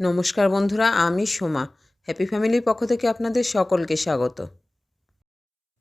নমস্কার বন্ধুরা, আমি সোমা। হ্যাপি ফ্যামিলির পক্ষ থেকে আপনাদের সকলকে স্বাগত।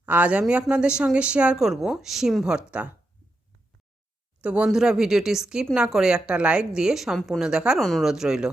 আজ আমি আপনাদের সঙ্গে শেয়ার করব শিম ভর্তা। তো বন্ধুরা, ভিডিওটি স্কিপ না করে একটা লাইক দিয়ে সম্পূর্ণ দেখার অনুরোধ রইল।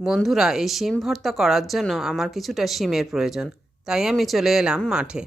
বন্ধুরা, এই শিম ভর্তা করার জন্য আমার কিছুটা শিমের প্রয়োজন, তাই আমি চলে এলাম মাঠে।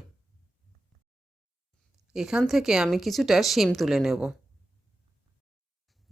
এখান থেকে আমি কিছুটা শিম তুলে নেব।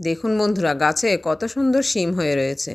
দেখুন বন্ধুরা, গাছে কত সুন্দর শিম হয়ে রয়েছে।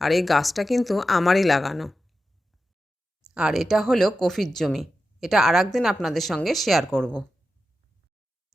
আর এই গাছটা কিন্তু আমারই লাগানো। আর এটা হলো কফির জমি। এটা আর দিন আপনাদের সঙ্গে শেয়ার করব।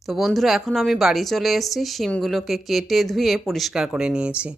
তো বন্ধুরা, এখন আমি বাড়ি চলে এসেছি। শিমগুলোকে কেটে ধুয়ে পরিষ্কার করে নিয়েছি।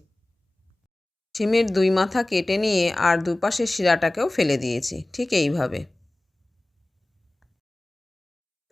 শিমের দুই মাথা কেটে নিয়ে আর দুপাশের শিরাটাকেও ফেলে দিয়েছি, ঠিক এইভাবে।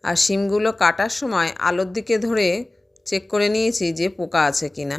আর শিমগুলো কাটার সময় আলোর দিকে ধরে চেক করে নিয়েছি যে পোকা আছে কি না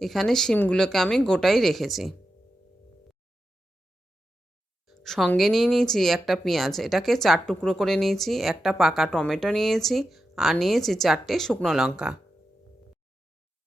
এখানে শিমগুলোকে আমি গোটাই রেখেছি। সঙ্গে নিয়ে নিয়েছি একটা পেঁয়াজ। এটাকে চার টুকরো করে নিয়েছি, একটা পাকা টমেটো নিয়েছি আর নিয়েছি চারটে শুকনো লঙ্কা।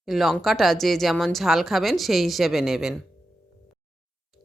লঙ্কাটা যে যেমন ঝাল খাবেন সেই হিসেবে নেবেন।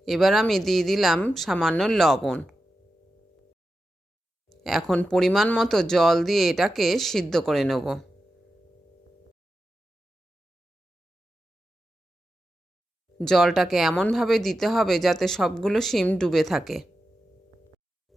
এবার আমি দিয়ে দিলাম সামান্য লবণ। এখন পরিমাণ মতো জল দিয়ে এটাকে সিদ্ধ করে নেব। জলটাকে এমনভাবে দিতে হবে যাতে সবগুলো শিম ডুবে থাকে।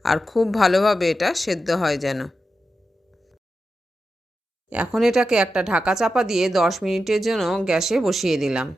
আর খুব ভালোভাবে এটা সেদ্ধ হয় যেন। এখন এটাকে একটা ঢাকা চাপা দিয়ে দশ মিনিটের জন্য গ্যাসে বসিয়ে দিলাম।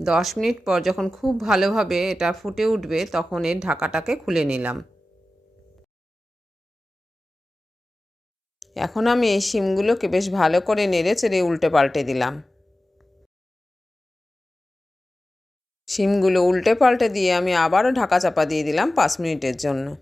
দশ মিনিট পর যখন খুব ভালোভাবে এটা ফুটে উঠবে, তখন এর ঢাকাটাকে খুলে নিলাম। এখন আমি এই শিমগুলোকে বেশ ভালো করে নেড়ে চেড়ে উল্টে পাল্টে দিলাম। শিমগুলো উল্টে পাল্টে দিয়ে আমি আবারও ঢাকা চাপা দিয়ে দিলাম পাঁচ মিনিটের জন্য।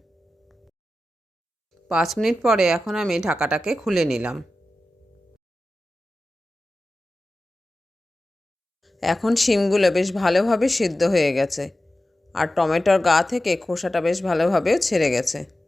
পাঁচ মিনিট পরে এখন আমি ঢাকাটাকে খুলে নিলাম। এখন শিমগুলো বেশ ভালোভাবে সিদ্ধ হয়ে গেছে। আর টমেটোর গা থেকে খোসাটা বেশ ভালোভাবেও ছেড়ে গেছে।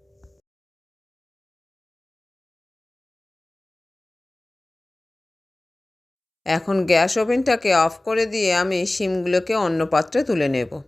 এখন গ্যাস ওভেনটাকে অফ করে দিয়ে আমি শিমগুলোকে অন্য পাত্রে তুলে নেব।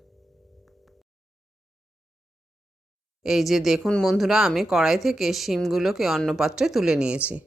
এই যে দেখুন বন্ধুরা, আমি কড়াই থেকে শিমগুলোকে অন্য পাত্রে তুলে নিয়েছি।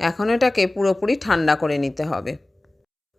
এখন এটাকে পুরোপুরি ঠান্ডা করে নিতে হবে।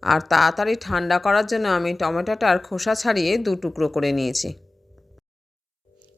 আর তাড়াতাড়ি ঠান্ডা করার জন্য আমি টমেটোটার খোসা ছাড়িয়ে দু টুকরো করে নিয়েছি।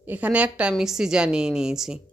এখানে একটা মিক্সি জানিয়ে নিয়েছি।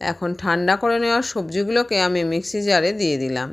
এখন ঠান্ডা করে নেওয়া সবজিগুলোকে আমি মিক্সি জারে দিয়ে দিলাম।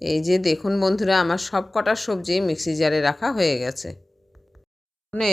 এই যে দেখুন বন্ধুরা, আমার সব কটা সবজি মিক্সি জারে রাখা হয়ে গেছে।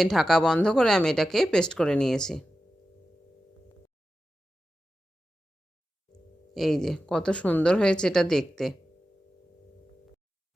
ঢাকা বন্ধ করে আমি এটাকে পেস্ট করে নিয়েছি। এই যে, কত সুন্দর হয়েছে এটা দেখতে।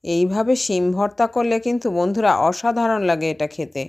এইভাবে শিম ভর্তা করলে কিন্তু বন্ধুরা অসাধারণ লাগে এটা খেতে।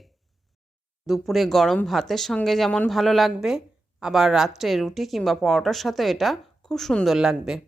দুপুরে গরম ভাতের সঙ্গে যেমন ভালো লাগবে, আবার রাত্রে রুটি কিংবা পরোটার সাথে এটা খুব সুন্দর লাগবে।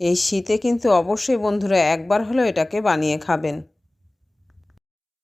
এই শীতে কিন্তু অবশ্যই বন্ধুরা একবার হলেও এটাকে বানিয়ে খাবেন।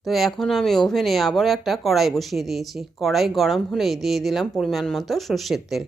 তো এখন আমি ওভেনে আবার একটা কড়াই বসিয়ে দিয়েছি। কড়াই গরম হলেই দিয়ে দিলাম পরিমাণ মতো সর্ষের তেল।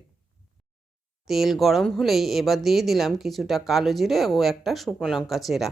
তেল গরম হলেই এবার দিয়ে দিলাম কিছুটা কালো জিরে ও একটা শুকনো লঙ্কা চেরা।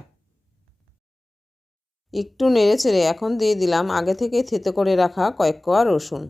একটু নেড়ে চেড়ে এখন দিয়ে দিলাম আগে থেকে থেতে করে রাখা কয়েক কোয়া রসুন।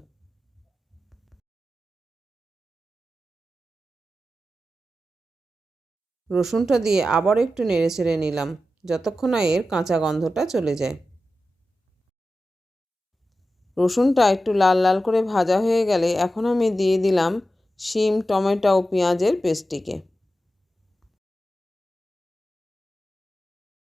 রসুনটা দিয়ে আবার একটু নেড়ে ছেড়ে নিলাম, যতক্ষণ না এর কাঁচা গন্ধটা চলে যায়। রসুনটা একটু লাল লাল করে ভাজা হয়ে গেলে এখন আমি দিয়ে দিলাম শিম, টমেটো ও পেঁয়াজের পেস্টটিকে।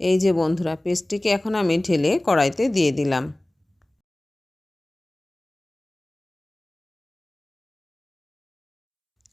এই যে বন্ধুরা, পেস্টটিকে এখন আমি ঢেলে কড়াইতে দিয়ে দিলাম।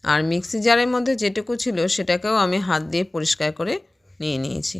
আর মিক্সি জারের মধ্যে যেটুকু ছিল সেটাকেও আমি হাত দিয়ে পরিষ্কার করে নিয়ে নিয়েছি।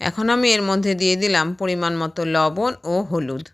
এখন আমি এর মধ্যে দিয়ে দিলাম পরিমাণ মতো লবণ ও হলুদ।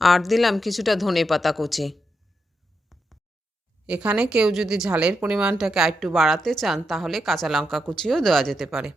আর দিলাম কিছুটা ধনে পাতা কুচি। এখানে কেউ যদি ঝালের পরিমাণটাকে একটু বাড়াতে চান, তাহলে কাঁচা লঙ্কা কুচিও দেওয়া যেতে পারে।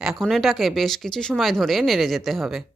এখন এটাকে বেশ কিছু সময় ধরে নেড়ে যেতে হবে।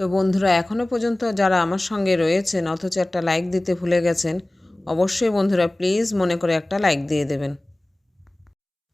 তো বন্ধুরা এখনও পর্যন্ত যারা আমার সঙ্গে রয়েছেন, অথচ একটা লাইক দিতে ভুলে গেছেন, অবশ্যই বন্ধুরা প্লিজ মনে করে একটা লাইক দিয়ে দেবেন।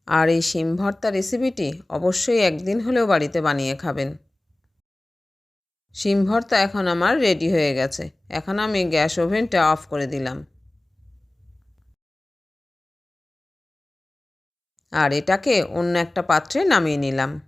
আর এই শিম ভর্তা রেসিপিটি অবশ্যই একদিন হলেও বাড়িতে বানিয়ে খাবেন। শিম ভর্তা এখন আমার রেডি হয়ে গেছে। এখন আমি গ্যাস ওভেনটা অফ করে দিলাম। আর এটাকে অন্য একটা পাত্রে নামিয়ে নিলাম।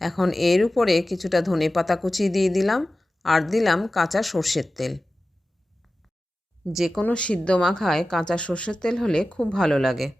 এখন এর উপরে কিছুটা ধনে পাতা কুচি দিয়ে দিলাম আর দিলাম কাঁচা সর্ষের তেল। যে কোনো সিদ্ধ মাখায় কাঁচা সর্ষের তেল হলে খুব ভালো লাগে।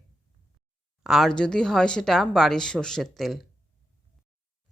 আর যদি হয় সেটা বাড়ির সর্ষের তেল।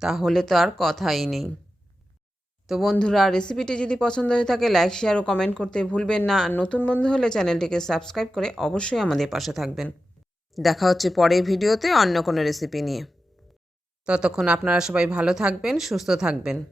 তাহলে তো আর কথাই নেই। তো বন্ধুরা, রেসিপিটি যদি পছন্দ হয়ে থাকে, লাইক, শেয়ার ও কমেন্ট করতে ভুলবেন না। আর নতুন বন্ধু হলে চ্যানেলটিকে সাবস্ক্রাইব করে অবশ্যই আমাদের পাশে থাকবেন। দেখা হচ্ছে পরের ভিডিওতে অন্য কোনো রেসিপি নিয়ে। ততক্ষণ আপনারা সবাই ভালো থাকবেন, সুস্থ থাকবেন।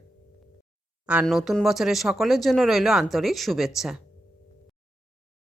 আর নতুন বছরের সকলের জন্য রইল আন্তরিক শুভেচ্ছা।